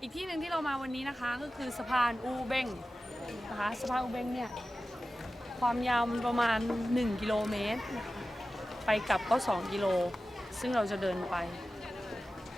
อีกที่หนึ่งที่เรามาวันนี้นะคะก็คือสะพานอูเบงนะคะสะพานอูเบงเนี่ยความยาวมันประมาณ 1 กิโลเมตร ไปกลับก็ 2 กิโล ซึ่งเราจะเดินไป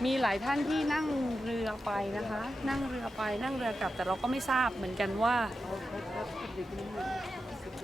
มีหลายท่านที่นั่งเรือไปนะคะ นั่งเรือไปนั่งเรือกลับแต่เราก็ไม่ทราบเหมือนกันว่า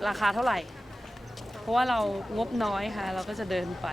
ราคาเท่าไหร่ เพราะว่าเรางบน้อยค่ะ เราก็จะเดินไป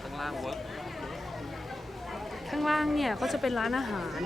ข้างล่างเวิร์ก ข้างล่างเนี่ยก็จะเป็นร้านอาหาร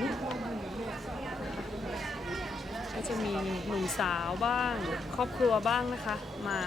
ก็จะมีหนุ่มสาวบ้าง ครอบครัวบ้างนะคะ มา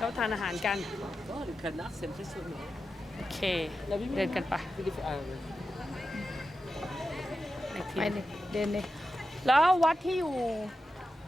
รับประทานอาหารกันก็หรือคณะเซ็นทรัลซูนโอเค เดินกันไปฟิลิปปินส์อีกทีไปเลยเดินเลยแล้ววัดที่อยู่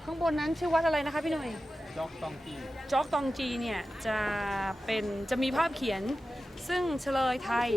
ข้างบนนั้นชื่อวัดอะไรนะคะพี่หน่อยจ็อกตองกีจอกตองจีเนี่ยจะเป็นจะมีภาพเขียนซึ่งเฉลยไทย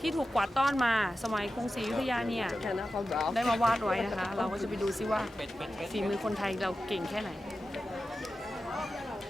ที่ถูกกวาดต้อนมาสมัยกรุงศรีอยุธยาเนี่ยคณะความร้าวได้มาวาดไว้นะคะ เราก็จะไปดูซิว่าเป็ดเป็ดเป็ดฝีมือคนไทยเราเก่งแค่ไหน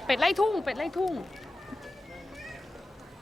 เป็ดไล่ทุ่ง เป็ดไล่ทุ่ง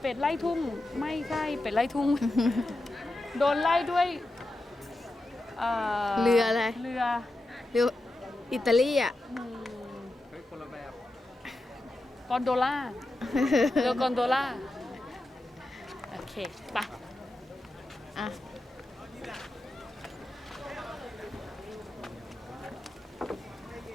เป็ดไล่ทุ่งไม่ใช่เป็ดไล่ทุ่ง โดนไล่ด้วยเอ่อเรืออะไรเรือเรืออิตาลีอะอืมเฮ้ยคนละแบบกอนโดล่าเรือกอนโดล่าโอเคไป อะ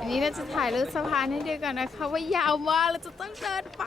อันนี้เราจะถ่ายรูปสะพานให้ดูก่อนนะคะว่ายาวมากเราจะต้องเดินไป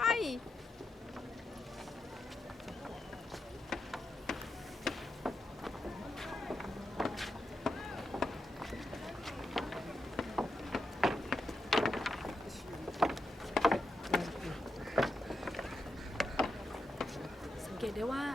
เกตได้ว่า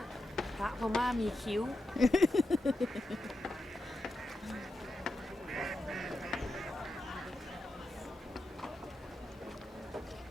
พระพม่ามีคิ้ว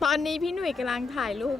ตอนนี้พี่หนุ่ยกำลังถ่ายรูป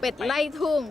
เป็ดไล่ทุ่ง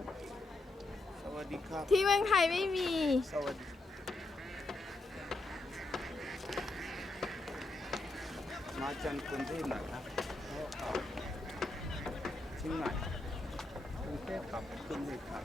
สวัสดีครับ ที่เมืองไทยไม่มี สวัสดีมาจากกรุงเทพนะครับเชียงใหม่กรุงเทพครับกรุงเทพครับ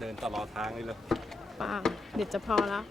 เดินตลอดทางเลยเลยเปล่าเดี๋ยวจะพอแล้ว